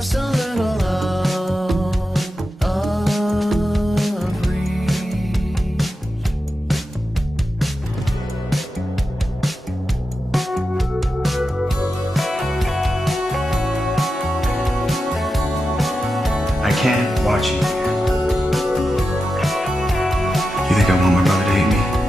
just a little. I can't watch you. You think I want my brother to hate me?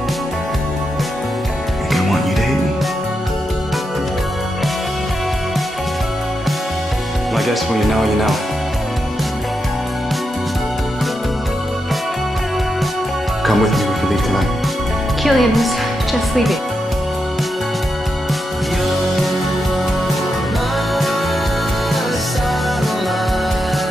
I guess when you know, you know. Come with me, we can leave tonight. Killian was just leaving.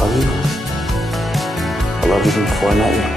Love you. I loved you before I met you.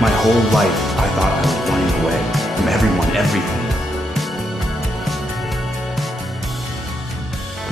My whole life, I thought I was running away from everyone, everything.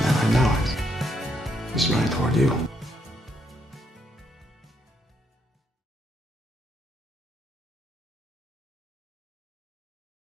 Now I know it. Just running toward you.